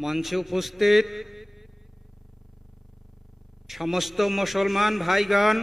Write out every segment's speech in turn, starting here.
মঞ্চে উপস্থিত সমস্ত মুসলমান ভাইগণ,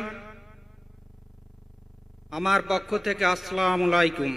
আমার পক্ষ থেকে আসসালাম আলাইকুম।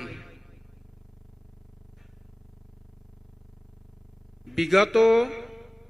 বিগত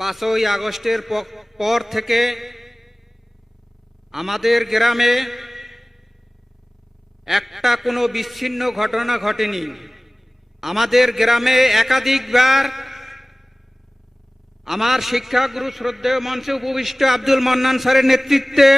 পাঁচই আগস্টের পর থেকে আমাদের গ্রামে একটা কোনো বিচ্ছিন্ন ঘটনা ঘটেনি। আমাদের গ্রামে একাধিকবার আমার শিক্ষাগুরু শ্রদ্ধেয় মঞ্চে উপবিষ্ট আব্দুল মান্নান স্যারের নেতৃত্বে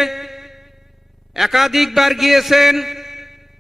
একাধিকবার গিয়েছেন,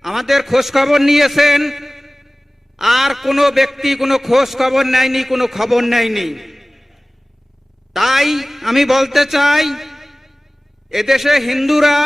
আমাদের খোঁজ খবর নিয়েছেন, আর কোনো ব্যক্তি কোনো খোঁজ খবর নেয়নি, কোনো খবর নেয়নি। তাই আমি বলতে চাই, এদেশে হিন্দুরা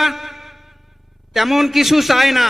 তেমন কিছু চায় না।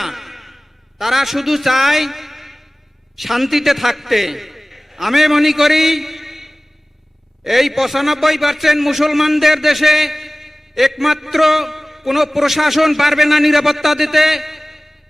তারা শুধু চায় শান্তিতে থাকতে। আমি মনে করি এই পঁচানব্বই পার্সেন্ট মুসলমানদের দেশে একমাত্র কোনো প্রশাসন পারবে না নিরাপত্তা দিতে,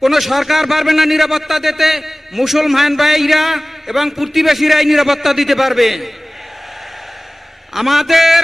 কোনো সরকার পারবে না নিরাপত্তা দিতে, মুসলমান ভাইরা এবং প্রতিবেশীরাই নিরাপত্তা দিতে পারবে। আমাদের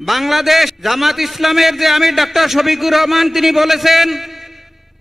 বাংলাদেশ জামাত ইসলামের যে আমি ডাক্তার শফিকুর রহমান তিনি বলেছেন,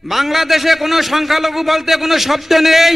বাংলাদেশে কোনো সংখ্যালঘু বলতে কোনো শব্দ নেই।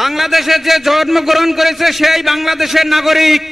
বাংলাদেশে যে জন্মগ্রহণ করেছে সেই বাংলাদেশের নাগরিক।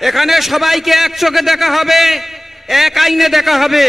এখানে সবাইকে এক চোখে দেখা হবে, এক আইনে দেখা হবে।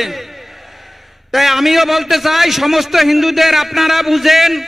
তাই আমিও বলতে চাই, সমস্ত হিন্দুদের আপনারা বুঝেন,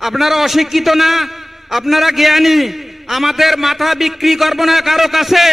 আপনারা অশিক্ষিত না, আপনারা জ্ঞানী, আমাদের মাথা বিক্রি করব না কারও কাছে।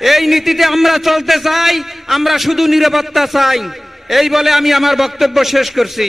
এই নীতিতে আমরা চলতে চাই, আমরা শুধু নিরাপত্তা চাই। এই বলে আমি আমার বক্তব্য শেষ করছি।